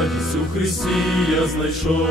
радість у Христі я знайшов,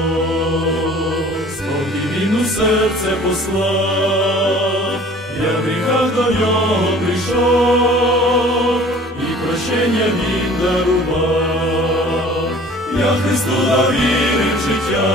спокій він у серце послав, я в гріхах до нього прийшов, і прощення він дарував, я Христу довірив життя,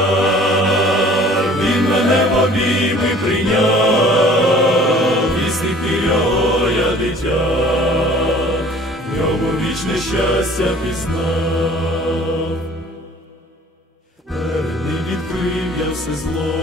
він мене в обійми прийняв, і стихи його я дитя. В ньому вічне щастя пізнав. Все зло,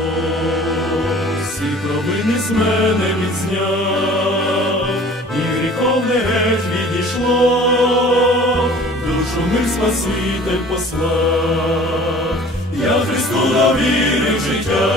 всі провини з мене відзняв, і гріховне геть відійшло, душу мир Спаситель послав, я Христу довірив життя,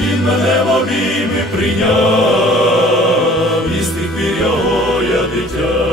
Він мене в обійми прийняв, і з тих пір його я дитя,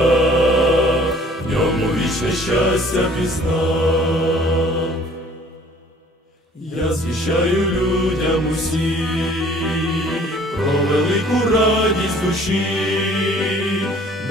в ньому вічне щастя пізнав. Я звіщаю людям усім про велику радість душі,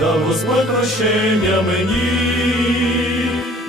дав Господь прощення мені,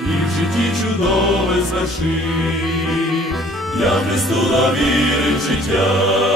і в житті чудове звершив. Я Христу довірив життя,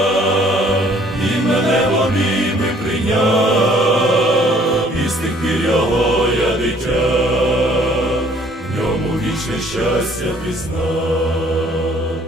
вічне щастя пізнав.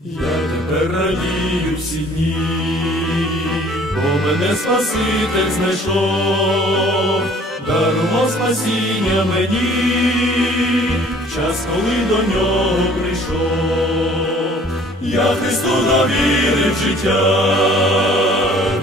Я тепер радію всі дні, бо мене Спаситель знайшов, дарував спасіння мені, час, коли до нього прийшов. Я Христу довірив життя,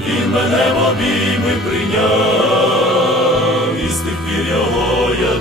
Він мене в обійми прийняв,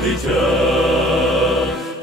дитя,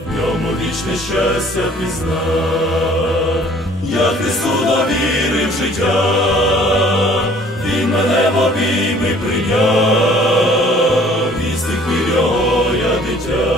в ньому вічне щастя пізнав. Я Христу довірив життя, Він мене в обійми прийняв, і з тих його я дитя,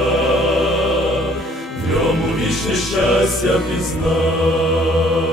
в ньому вічне щастя пізнав.